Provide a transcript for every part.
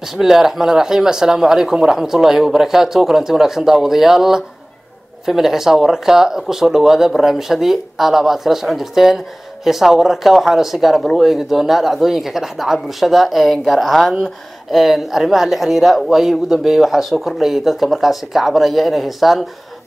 bismi illahi raxmaan iraxiim assalaamu calaykum waraxmatullaahi wabarakaatu kulanti wanaagsan daawadayaal. Family xiisaha wararka ku soo dhawaada barnaamijyadii alaaba aad kala socon jirteen. Xiisaha wararka waxaana si gaara bal u eegi doonaa dhacdooyinka ka dhex dhaca bulshada gaar ahaan arrimaha la xiriira waayihii ugu dambeeyey waxaa soo kordhayay dadka markaasi ka cabanaya inay haystaan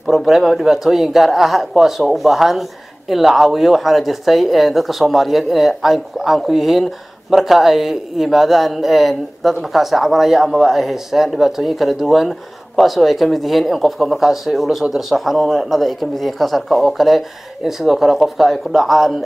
broblem ama dhibaatooyin gaar ah kuwaas oo u baahan in la caawiyo. Waxaana jirtay dadka soomaaliyeed inay caan ku yihiin marka ay yimaadaan dad markaasi cabanaya amaba ay haystaan dhibaatooyin kala duwan kuwaas oo ay ka mid yihiin in qofka markaasi uu dirso xanuunada ay ka mid yihiin kansarka oo kale. In sidoo kale qofka ay ku dhacaan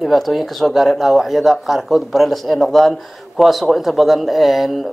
dhibaatooyin ka soo gaaray dhaawacyada qaarkood bareles ay noqdaan kuwaas oo inta badan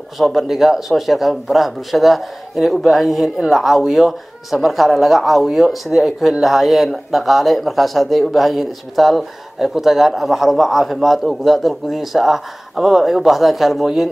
ku soo bandhiga socialka baraha bulshada inay u baahan yihiin in la caawiyo isla markaana laga caawiyo sidii ay ku heli lahaayeen dhaqaale. Markaas hadday u baahan yihiin isbitaal ay ku tagaan ama xarumo caafimaad oo guda dalka gudihiisa ah amaba ay u baahdaan kaalmooyin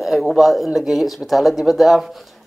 in la geeyo isbitaallo dibadda ah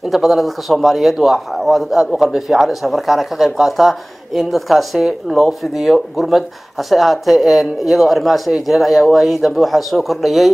inta badan dadka soomaaliyeed waa dad aada u qalbi fiican isla markaana ka qayb qaata in dadkaasi loo fidiyo gurmad. Hase ahaatee iyadoo arrimahaasi ay jireen ayaa waayihii dambe waxaa soo kordhayay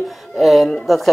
dadka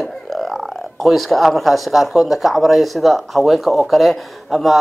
qoyska ah markaasi qaarkoodna ka cabanaya sida haweenka oo kale ama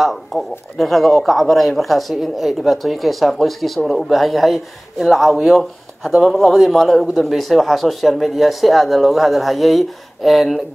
nin raga oo ka cabanaya markaasi in ay dhibaatooyin ka haysaan qoyskiisa una u baahan yahay in la caawiyo. Haddaba labadii maalin ugu dambeysay waxaa social media si aada looga hadalhayay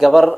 gabar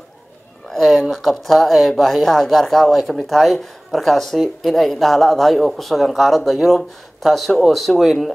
qabta baahiyaha gaarka ah oo ay ka mid tahay. Markaasi in ay indhaha la-dahay oo kusugan qaaradda yurub taasi oo si weyn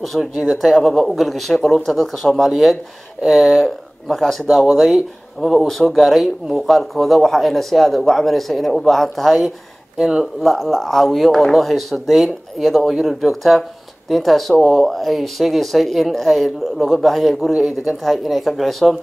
u soo jiidatay amaba u gelgeshay qulubta dadka soomaaliyeed ee markaasi daawaday amaba uu soo gaaray muuqaalkooda. Waxa ayna si aada uga cabanaysay inay u baahan tahay in la caawiyo oo loo haysto deyn iyada oo yurub joogta. Deyntaasi oo ay sheegaysay in ay looga baahan yahay guriga ay degan tahay inay ka bixiso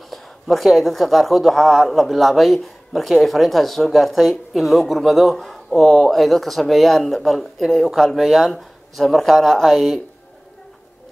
markii ay dadka qaarkood waxaa la bilaabay markii ay fariintaasi soo gaartay in loo gurmado oo ay dadka sameeyaan bal inay u kaalmeeyaan isla markaana ay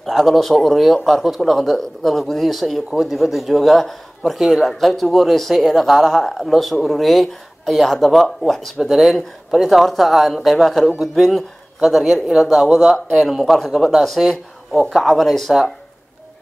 lacaga loo soo ururiyo qaarkood ku dhaqan dalka gudihiisa iyo kuwa dibadda jooga. Markii qaybtii ugu horreysay ee dhaqaalaha loo soo ururiyey ayaa haddaba wax isbedeleen bal intaa horta aan qeybaha kale u gudbin qadar yar ila daawada muuqaalka gabadhaasi oo ka cabanaysa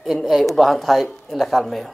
in ay u baahan tahay in la kaalmeeyo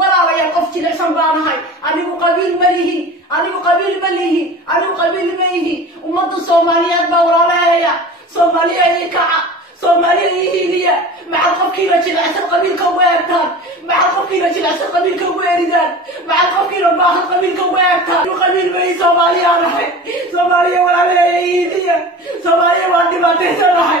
walaalayaal qof jilicsan baanahay anigu qabiil ma lihi anigu qabiil ma lihi anigu qabiil ma ihi ummadda soomaaliyeed baa walaalaheeya soomaaliya ii kaca soomaaliya ii hiiliya. Maxad qofkiina jilicsan qabiilka ugu eegtaan? Maxad qofkiina jilicsan qabiilka ugu eridaan? Maxad qofkiina baahan qabiilka ugu eegtaan? Anigu qabiil ma ihi soomaaliyaa nahay soomaaliya walaalaheeya ii hiiliya. Soomaaliya waan dhibaataysanahay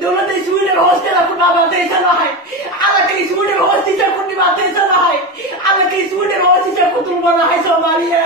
dowladda sweden hoosteeda ku dhibaataysanahay calanka sweden hoostiisa ku dhibaataysanahay calanka sweden hoostiisa ku dulmanahay soomaaliya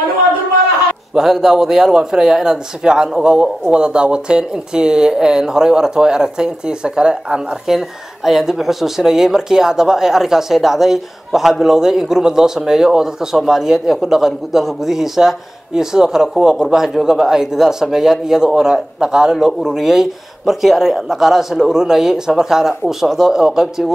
anigu waan dulmanahay waa hagaag daawadayaal waan filayaa inaad si fiican uga u wada daawateen. Intii horey u aragta way aragtay. Intiisa kale aan arkin ayaan dib u xusuusinayay markii haddaba ay arrinkaasi dhacday waxaa bilowday in gurmud loo sameeyo oo dadka soomaaliyeed ee ku dhaqan dalka gudihiisa. Iyo sidoo kale kuwa qurbaha joogaba ay dadaal sameeyaan iyada oona dhaqaale loo ururiyey markii dhaqaalahaas la ururinayay isla markaana uu socdo oo qeybtii ugu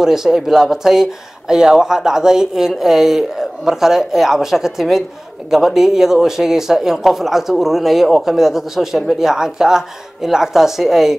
horreysay ay bilaabatay ayaa waxaa dhacday in ay mar kale ay cabasho ka timid gabadhii iyada oo sheegaysa in qof lacagta ururinaya oo ka mid ah dadka social mediaha caanka ah in lacagtaasi ay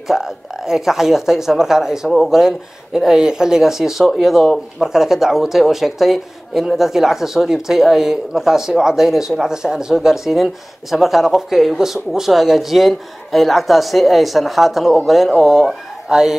ay ka xayirtay isla markaana aysan u ogoleyn in ay xilligan siiso iyadoo mar kale ka dacwootay oo sheegtay in dadkii lacagta soo dhiibtay ay markaasi u cadaynayso in lacagtaasi aan soo gaarsiinin isla markaana qofkii ay ugu soo hagaajiyeen ay lacagtaasi aysan haatan u ogoleen oo ay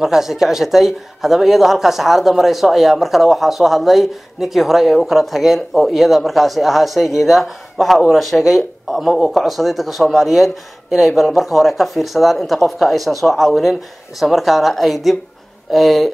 markaasi ka ceshatay. Haddaba iyadoo halkaasi xaaladda marayso ayaa mar kale waxaa soo hadlay ninkii horey ay u kala tageen oo iyada markaasi ahaa seegeeda waxa uuna sheegay ama uu ka codsaday dadka soomaaliyeed inay bal marka hore ka fiirsadaan inta qofka aysan soo caawinin isla markaana ay dib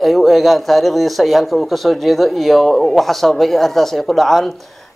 ay u eegaan taariikhdiisa iyo halka uu ka soo jeedo iyo waxa sababay in arrintaasi ay ku dhacaan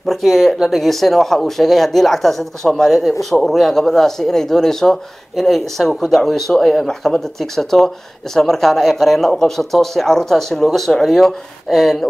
markii la dhageystayna waxa uu sheegay haddii lacagtaasi dadka soomaaliyeed ay u soo ururiyaan gabadhaasi inay dooneyso in ay isaga ku dacweyso ay maxkamadda tiigsato isla markaana ay qareenno u qabsato si caruurtaasi looga soo celiyo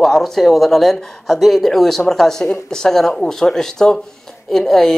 waa caruurtii ay wada dhaleen. Haddii ay dhici weyso markaasi in isagana uu soo ceshto in ay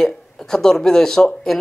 ka doorbidayso in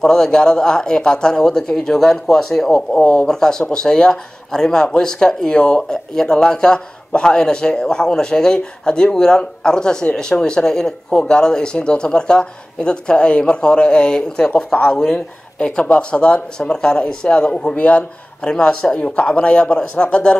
qorada gaalada ah ay qaataan ee wadanka ay joogaan kuwaasi oo markaasi quseeya arrimaha qoyska iyo iyo dhallaanka waxa ayna waxa uuna sheegay haddii ugu yaraan carruurtaasi ay ceshan weysana in kuwa gaalada ay siin doonto marka in dadka ay marka hore intay qofka caawinin ay ka baaqsadaan isla markaana ay si aada u hubiyaan arrimahaasi ayuu ka cabanayaa. Bar isla qadar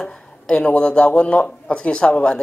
aynu wada daawano codkiisa amaba aan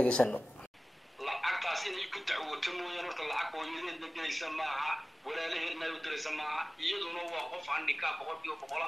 qof handhikaa boqolkiiba boqola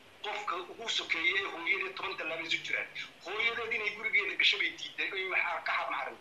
qofka ugu sokeeye ee hooyadeed toban tallaaba isu jiraan. Hooyadeed inay gurigeeda gasho bay diiday oy maxaa ka xabmaxarin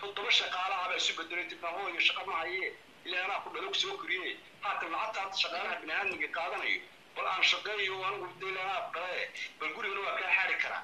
toddoba shaqaalaha baa isu bedelay dibna hooyo shaqa ma haye. Ilaa anaa ku dhalo soo koriye haatan lacagta shaqaalaha biniaadmiga qaadanayo. Bal aan shaqeeyo anigu deelanaa dhale bal gurigana waa kaa xaari karaa.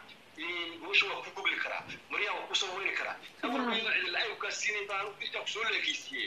Gobasha waa ku gogli karaa. Maryaa waa ku soo weyni karaa. Afarbayda cidi lacag kaa siinay baan intaa ku soo leekaysiiye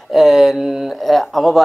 amaba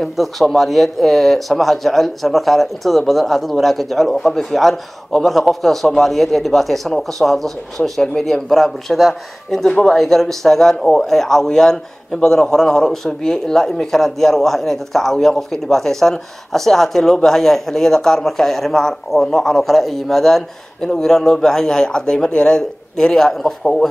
in dadka soomaaliyeed ee samaha jecel isla markaana intooda badan ah dad wanaagga jecel oo qalbi fiican oo marka qofka soomaaliyeed ee dhibaateysan oo ka soo hadlo social media baraha bulshada in durbaba ay garab istaagaan oo ay caawiyaan in badanoo horena hore u soo biyey ilaa imikana diyaar u ah inay dadka caawiyaan qofkii dhibaateysan hase ahaatee loo baahan yahay xiliyada qaar marka ay arrimahan oo noocan oo kale ay yimaadaan in ugu yaraan loo baahan yahay cadeymo dheereed dheeri ah in qofka uu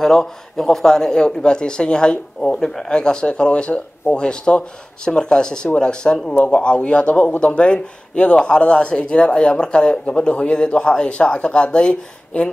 helo in qofkaani dhibaateysan yahay oo dhibceegaas kale uu haysto si markaasi si wanaagsan loogu caawiyo. Haddaba ugu dambeyn iyadoo xaaladahaasi ay jiraan ayaa mar kale gabadha hooyadeed waxa ay shaaca ka qaaday in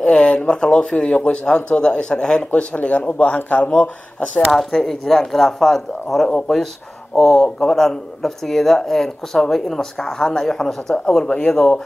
marka loo fiiriyo qoys ahaantooda aysan ahayn qoys xilligan u baahan kaalmo. Hase ahaatee ay jiraan khilaafaad hore oo qoys oo gabadhan laftigeeda ku sababay in maskax ahaana ay u xanuunsato awalba iyadoo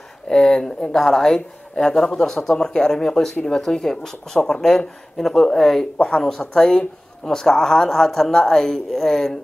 indhaha la-ayd haddana ku darsato markii arrimihii qoyskii dhibaatooyinka ay ku soo kordheen in ay u xanuunsatay. Maskax ahaan haatanna ay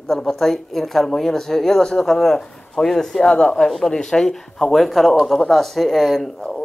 dalbatay in kaalmooyin iyadoo sidoo kalena hooyada si aada ay u dhaliishay haween kale oo gabadhaasi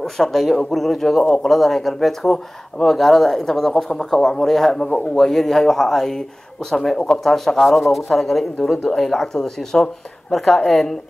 u shaqeeya oo guriga la jooga oo qolada reer galbeedku amaba gaalada inta badan qofka marka uu acmuro yahay amaba uu waayar yahay waxa ay usame u qabtaan shaqaalo loogu talagalay in dawladdu ay lacagtooda siiso. Marka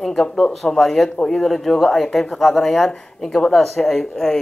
in gabdho soomaaliyeed oo iyada la jooga ay qeyb ka qaadanayaan in gabadhaasi ay ay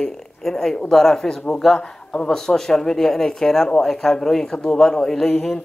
in ay u daaraan facebooka amaba social media inay keenaan oo ay kaamirooyin ka duubaan oo ay leeyihiin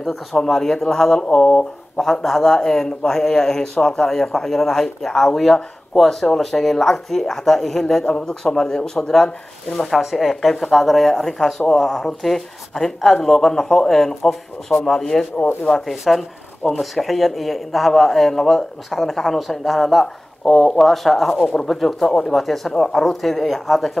dadka soomaaliyeed la hadal oo waxaad dhahdaa baahi ayaa hayso halkaan ayaan ku xayiranahay caawiya kuwaasi oo la sheegay lacagtii xataa ay heli lahayd ama dadka soomaaliyed ay u soo diraan in markaasi ay qeyb ka qaadanayaan arrinkaasi oo ah runtii arrin aada looga naxo qof soomaaliyeed oo dhibaateysan oo maskaxiyan iyo indhahaba laba maskaxdana ka xanuunsan indhahana la oo walaasha ah oo qurbo joogta oo dhibaateysan oo caruurteedii ay haatan ka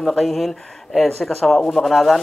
maqan yihiin si kastaba ugu maqnaadaan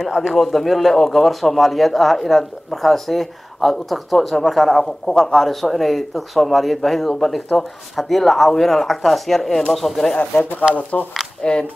in adigoo damiir leh oo gabar soomaaliyeed ah inaad markaasi aada u tagto isla markaana ku qalqaariso inay dadka soomaaliyeed baahideeda u bandhigto haddii la caawiyana lacagtaas yar ee loosoo diray ay qeyb ka qaadato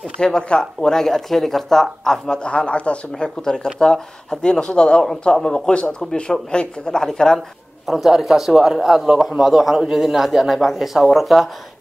intee marka wanaaga aad ka heli kartaa caafimaad ahaan lacagtaasi maxay ku tari kartaa? Haddii nafsadaada a cunto amaba qoys aad ku biisho maxay ka dhexli karaan? Runtii arrinkaasi waa arrin aada looga xumaado. Waxaan ujeedinaa haddii anahay bacdi xiisaa wararka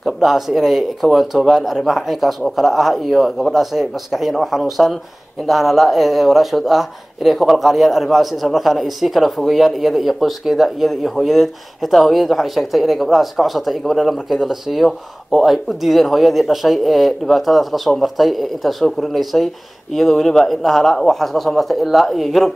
gabdhahaasi inay ka waantoobaan arrimaha caynkaas oo kale ah iyo gabadhaasi maskaxiyan oo xanuunsan indhahana la walaashood ah inay ku qalqaaliyaan arrimahaasi isla markaana ay sii kala fogeeyaan iyada iyo qoyskeeda iyada iyo hooyadeed. Xitaa hooyadeed waxay sheegtay inay gabdhahaasi ka codsatay in gabadha lamarkeeda la siiyo oo ay u diideen hooyadii dhashay ee dhibaatadaas la soo martay ee intaas soo korinaysay. Iyadoo weliba indhahana waxaas la soo martay ilaa iyo yurub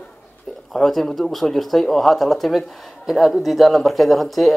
qaxootii muddo ugu soo jirtay oo haatan la timid in aada u diidaan lambarkeeda runtii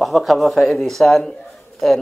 waxba kama faa-iideysaan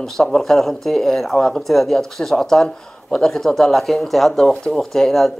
mustaqbalkana runtii cawaaqibteeda haddii aad ku sii socotaan waad arki doontaan laakiin intay hadda waqti u waqtiya inaad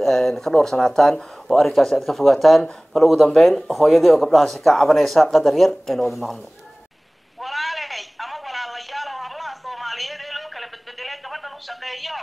ka dhowrsanaataan oo arrinkaasi aad ka fogaataan bal ugu dambeyn hooyadii oo gabdhahaasi ka cabanaysa qadar yar aynu wada maqlno walaalay ee loo kala gabadhan u shaqeeyo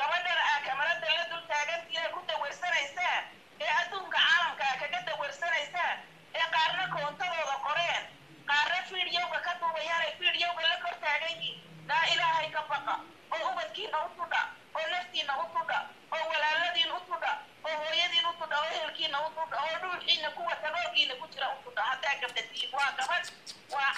gabadhan aa kamarada la dul taagantii ay ku dawarsanaysaan ee adduunka caalamka aa kaga dawarsanaysaan ee qaarna koontadooda qoreen qaarna fiidyowga ka duubayaan ay fiidyowga la kor taagan yihiin daa ilaahay ka baqa oo ubadkiina u tudha oo naftiina u tudha oo walaaladiin u tudha oo hooyadiin u tudha oo ehelkiina u tudha oo dhuuxiina kuwa tagoogiina ku jira u tudha haddaa gabdhatiin waa gabadh waa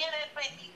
iyadaysi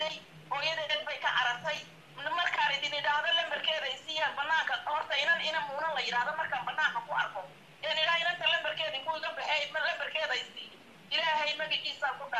ilaahay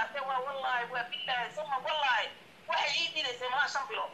dhaartay waa wallaahi waa billaahi suma wallaahi waxay ii dilaysay malaa shan bilo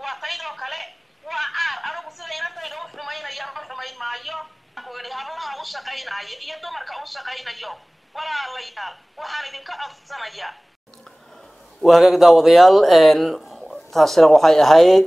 waa taydoo kale waa caar anigu sida inantayda u xumaynaya ma xumayn maayo idhi hablaha u shaqaynaya iyo dumarka u shaqaynayo walaalayaal waxaan idinka codsanayaa waa daawadayaal taasina waxay ahayd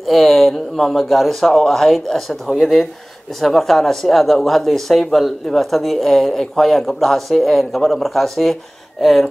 maama gaarisa oo ahayd asad hooyadeed isla markaana si aada uga hadlaysay bal dhibaatadii ay ku hayaan gabdhahaasi gabadha markaasi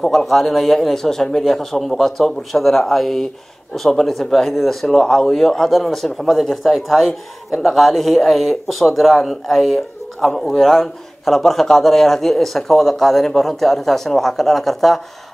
ku qalqaalinaya inay social media ka soo muuqato bulshadana ay u soo bandhigta baahideeda si loo caawiyo. Haddana nasiib xumada jirta ay tahay in dhaqaalihii ay u soo diraan ay ama ugu yaraan kala barka qaadanayaan haddii aysan ka wada qaadaninba runtii arrintaasina waxaa ka dhalan karta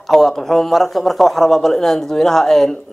cawaaqib xumo. Marka marka waxaan rabaa bal inaan dadweynaha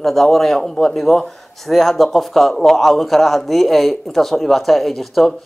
na daawanaya unba dhigo sidee hadda qofka loo caawin karaa haddii ay intaasoo dhibaato ay jirto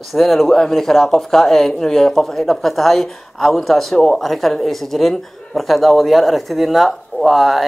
sideena lagu aamini karaa qofka inuu yahay qof ay dhab ka tahay caawintaasi oo arrin kalen aysan jirin. Marka daawadayaal aragtidiina waa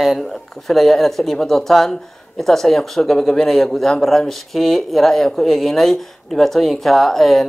filaya inaad ka dhiiban doontaan. Intaas ayaan ku soo gabagabeynaya guud ahaan barnaamijkii yaraa ayaan ku eegeynay dhibaatooyinka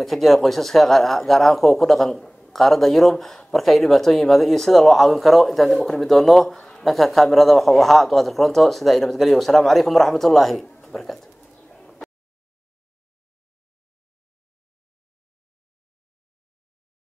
ka jira qoysaska gaar ahaan kuwa ku dhaqan qaaradda yurub. Marka ay dhibaatooyin yimaado iyo sida loo caawin karo intaan dib u kulmi doono dhanka kamerada waxau ahaa cabdiqaadir koronto sidaa i nabadgelyo. Wasalaamu calaykum waraxmatullaahi wabarakaatu